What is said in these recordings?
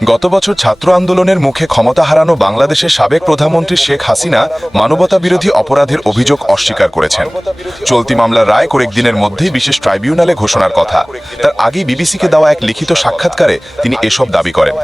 গত বছর ছাত্র আন্দোলনের মুখে ক্ষমতা হারানো বাংলাদেশের সাবেক প্রধানমন্ত্রী শেখ হাসিনা মানবতা বিরোধী অপরাধের অভিযোগ অস্বীকার করেছেন। চলতি মামলার রায় কয়েকদিনের মধ্যেই বিশেষ ট্রাইব্যুনালে ঘোষণার কথা। তার আগেই বিবিসিকে দেওয়া এক লিখিত সাক্ষাৎকারে তিনি এসব দাবি করেন।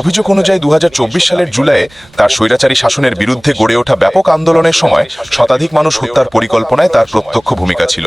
অভিযোগ অনুযায়ী দু হাজার চব্বিশ সালের জুলাইয়ে তার স্বৈরাচারী শাসনের বিরুদ্ধে গড়ে ওঠা ব্যাপক আন্দোলনের সময় শতাধিক মানুষ হত্যার পরিকল্পনায় তার প্রত্যক্ষ ভূমিকা ছিল।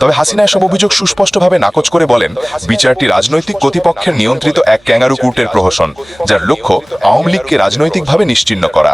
তবে হাসিনা এসব অভিযোগ সুস্পষ্টভাবে নাকচ করে বলেন, বিচারটি রাজনৈতিক কর্তৃপক্ষের নিয়ন্ত্রিত এক ক্যাঙ্গারু কুটের প্রহসন। যার লক্ষ্য আওয়ামী লীগকে রাজনৈতিকভাবে নিশ্চিহ্ন করা।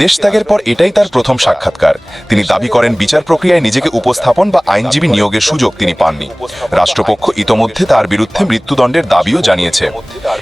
দেশ ত্যাগের পর এটাই তার প্রথম সাক্ষাৎকার। তিনি দাবি করেন, বিচার প্রক্রিয়ায় নিজেকে উপস্থাপন বা আইনজীবী নিয়োগের সুযোগ তিনি পাননি। রাষ্ট্রপক্ষ ইতোমধ্যে তার বিরুদ্ধে মৃত্যুদণ্ডের দাবিও জানিয়েছে।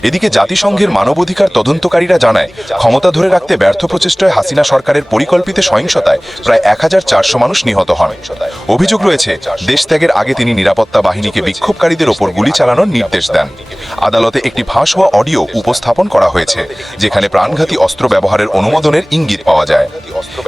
এদিকে জাতিসংঘের মানবাধিকার তদন্তকারীরা জানায়, ক্ষমতা ধরে রাখতে ব্যর্থ প্রচেষ্টায় হাসিনা সরকারের পরিকল্পিত সহিংসতায় প্রায় এক হাজার চারশো মানুষ নিহত হন। অভিযোগ রয়েছে দেশ ত্যাগের আগে তিনি নিরাপত্তা বাহিনীকে বিক্ষোভকারীদের ওপর গুলি চালানোর নির্দেশ দেন। আদালতে একটি ফাঁস হওয়া অডিও উপস্থাপন করা হয়েছে, যেখানে প্রাণঘাতী অস্ত্র ব্যবহারের অনুমোদনের ইঙ্গিত পাওয়া যায়।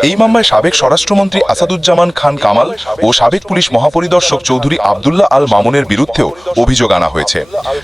এই মামলায় সাবেক স্বরাষ্ট্রমন্ত্রী আসাদুজ্জামান খান কামাল ও সাবেক পুলিশ মহাপরিদর্শক চৌধুরী আবদুল্লাহ আল মামুনের বিরুদ্ধেও অভিযোগ আনা হয়েছে।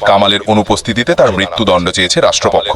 কামালের অনুপস্থিতিতে তার মৃত্যুদণ্ড চেয়েছে রাষ্ট্রপক্ষ।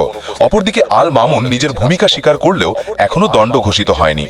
অপরদিকে আল মামুন নিজের ভূমিকা স্বীকার করলেও এখনও দণ্ড ঘোষিত হয়নি।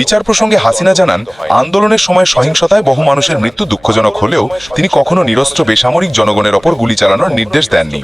বিচার প্রসঙ্গে হাসিনা জানান, আন্দোলনের সময় সহিংসতায় বহু মানুষের মৃত্যু দুঃখজনক হলেও তিনি কখনো নিরস্ত্র বেসামরিক জনগণের ওপর গুলি চালানোর নির্দেশ দেননি।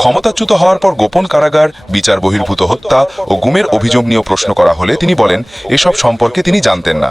ক্ষমতাচ্যুত হওয়ার পর গোপন কারাগার, বিচার বহির্ভূত হত্যা ও গুমের অভিযোগ নিয়েও প্রশ্ন করা হলে তিনি বলেন, এসব সম্পর্কে তিনি জানতেন না।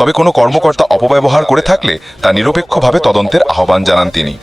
তবে কোনো কর্মকর্তা অপব্যবহার করে থাকলে তা নিরপেক্ষভাবে তদন্তের আহ্বান জানান তিনি।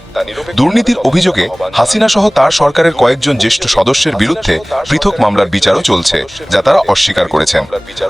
দুর্নীতির অভিযোগে হাসিনা সহ তার সরকারের কয়েকজন জ্যেষ্ঠ সদস্যের বিরুদ্ধে পৃথক মামলার বিচারও চলছে, যা তারা অস্বীকার করেছেন।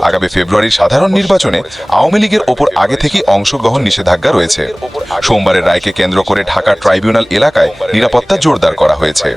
আগামী ফেব্রুয়ারির সাধারণ নির্বাচনে আওয়ামী লীগের ওপর আগে থেকেই অংশগ্রহণ নিষেধাজ্ঞা রয়েছে। সোমবারের রায়কে কেন্দ্র করে ঢাকা ট্রাইব্যুনাল এলাকায় নিরাপত্তা জোরদার করা হয়েছে।